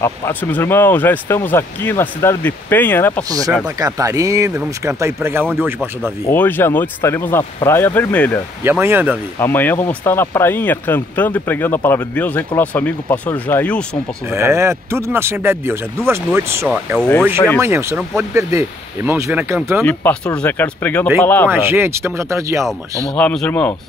A paz, meus irmãos, já estamos aqui na cidade de Penha, né, pastor Zé Santa Catarina, vamos cantar e pregar onde hoje, pastor Davi? Hoje à noite estaremos na Praia Vermelha. E amanhã, Davi? Amanhã vamos estar na prainha cantando e pregando a palavra de Deus aí com o nosso amigo pastor Jailson, pastor Zé Carlos. É, tudo na Assembleia de Deus, é duas noites só, é hoje é e amanhã, você não pode perder. Irmãos Vena cantando, E pastor José Carlos pregando vem a palavra. com a gente, estamos atrás de almas. Vamos lá, meus irmãos.